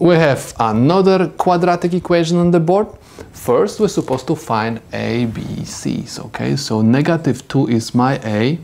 we have another quadratic equation on the board. First, we're supposed to find A, B, C's, okay? So negative 2 is my A,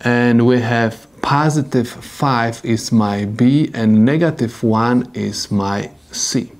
and we have positive 5 is my B, and negative 1 is my C.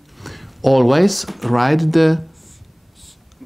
Always write the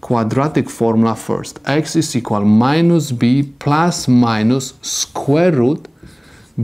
quadratic formula first. x is equal minus b plus minus square root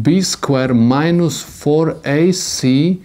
b squared minus 4ac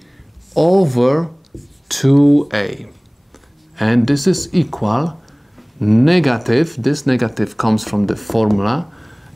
over 2a. And this is equal negative, this negative comes from the formula,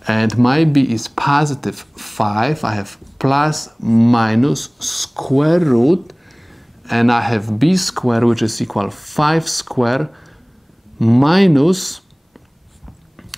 and my b is positive 5. I have plus minus square root, and I have b squared, which is equal 5 squared minus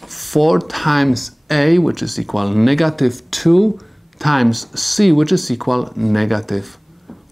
4 times a, which is equal negative 2 times c, which is equal negative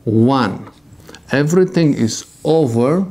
1. Everything is over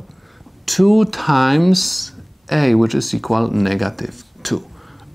2 times a, which is equal negative 2,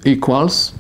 equals,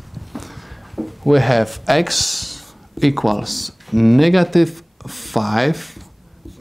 we have x equals negative 5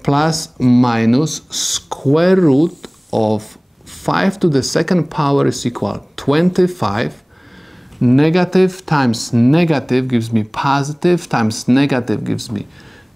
plus minus square root of 5 to the second power is equal 25 Negative times negative gives me positive, times negative gives me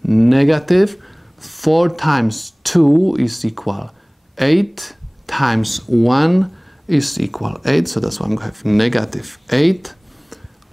negative. 4 times 2 is equal 8, times 1 is equal 8, so that's why I'm going to have negative 8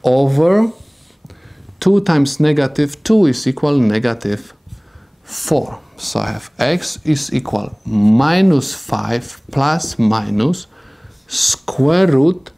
over 2 times negative 2 is equal negative 4. So I have x is equal minus 5 plus minus square root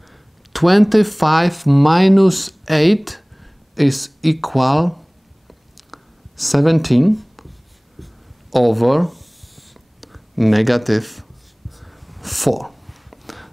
25 minus 8 is equal 17 over negative 4.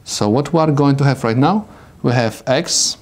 So what we are going to have right now, we have x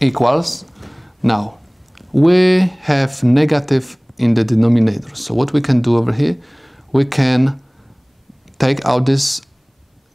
equals, now we have negative in the denominator. So what we can do over here, we can take out this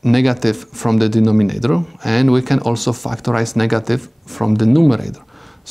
negative from the denominator and we can also factorize negative from the numerator.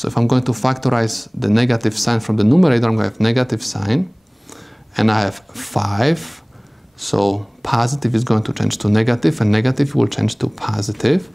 So if I'm going to factorize the negative sign from the numerator, I'm going to have negative sign and I have 5. So positive is going to change to negative and negative will change to positive.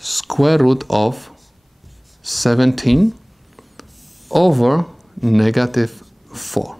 Square root of 17 over negative 4.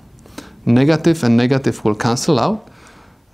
Negative and negative will cancel out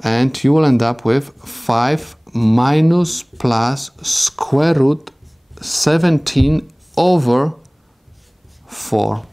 and you will end up with 5 minus plus square root 17 over 4.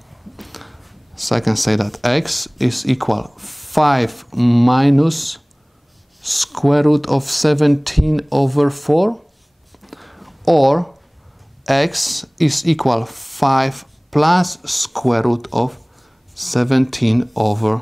So I can say that x is equal 5 minus square root of 17 over 4 or x is equal 5 plus square root of 17 over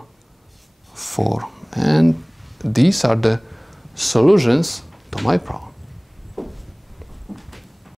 4 and these are the solutions to my problem.